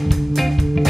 Música